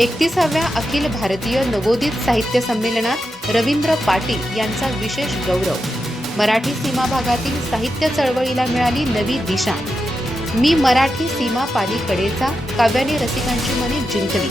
एकतीसाव्या अखिल भारतीय नवोदित साहित्य संमेलनात रवींद्र पाटील यांचा विशेष गौरव. मराठी सीमा भागातील साहित्य चळवळीला मिळाली नवी दिशा. मी मराठी सीमा पालीकडेचा काव्याने रसिकांची मने जिंकली.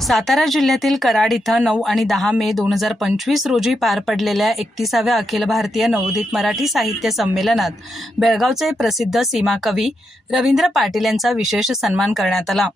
सातारा जिल्ह्यातील कराड इथं नऊ आणि दहा मे दोन हजार पंचवीस रोजी पार पडलेल्या एकतीसाव्या अखिल भारतीय नवोदित मराठी साहित्य संमेलनात बेळगावचे प्रसिद्ध सीमा कवी रवींद्र पाटील यांचा विशेष सन्मान करण्यात आला.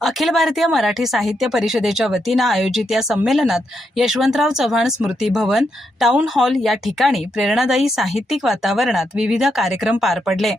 अखिल भारतीय मराठी साहित्य परिषदेच्या वतीनं आयोजित या संमेलनात यशवंतराव चव्हाण स्मृती भवन टाउन हॉल या ठिकाणी प्रेरणादायी साहित्यिक वातावरणात विविध कार्यक्रम पार पडले.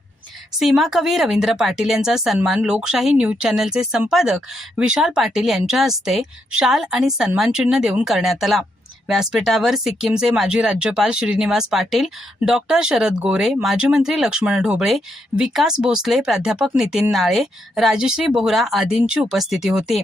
सीमा कवी रवींद्र पाटील यांचा सन्मान लोकशाही न्यूज चॅनलचे संपादक विशाल पाटील यांच्या हस्ते शाल आणि सन्मानचिन्ह देऊन करण्यात आला. व्यासपीठावर सिक्कीमचे माजी राज्यपाल श्रीनिवास पाटील डॉक्टर शरद गोरे माजी मंत्री लक्ष्मण ढोबळे विकास भोसले प्राध्यापक नितीन नाळे राजश्री बोहरा आदींची उपस्थिती होती.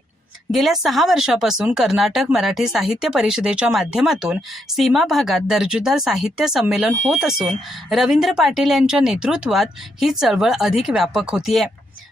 गेल्या सहा वर्षापासून कर्नाटक मराठी साहित्य परिषदेच्या माध्यमातून सीमा भागात दर्जेदार साहित्य संमेलन होत असून रवींद्र पाटील यांच्या नेतृत्वात ही चळवळ अधिक व्यापक होतीये.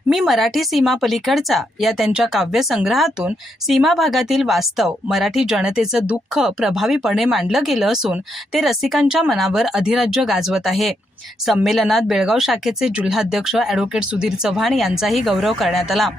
मी मराठी सीमा पलीकडचा या त्यांच्या काव्यसंग्रहातून सीमा भागातील वास्तव मराठी जनतेचं दुःख प्रभावीपणे मांडलं गेलं असून ते रसिकांच्या मनावर अधिराज्य गाजवत आहे. संमेलनात बेळगाव शाखेचे जिल्हाध्यक्ष ॲडव्होकेट सुधीर चव्हाण यांचाही गौरव करण्यात आला.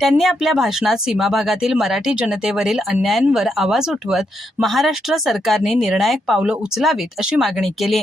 त्यांनी आपल्या भाषणात सीमा भागातील मराठी जनतेवरील अन्यायांवर आवाज उठवत महाराष्ट्र सरकारने निर्णायक पावलं उचलावीत अशी मागणी केली.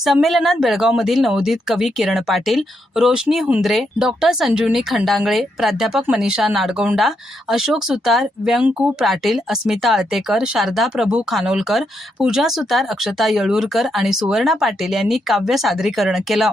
संमेलनात बेळगावमधील नवोदित कवी किरण पाटील रोशनी हुंद्रे डॉक्टर संजीवनी खंडांगळे प्राध्यापक मनीषा नाडगोंडा अशोक सुतार व्यंकू पाटील अस्मिता अळतेकर शारदा प्रभू खानोलकर पूजा सुतार अक्षता येळूरकर आणि सुवर्णा पाटील यांनी काव्य सादरीकरण केलं.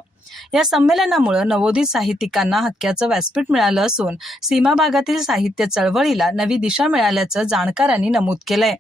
या संमेलनामुळे नवोदित साहित्यिकांना हक्क्याचं व्यासपीठ मिळालं असून सीमा भागातील साहित्य चळवळीला नवी दिशा मिळाल्याचं जाणकारांनी नमूद केलंय.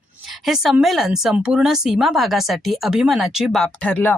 हे संमेलन संपूर्ण सीमा भागासाठी अभिमानाची बाब ठरलं.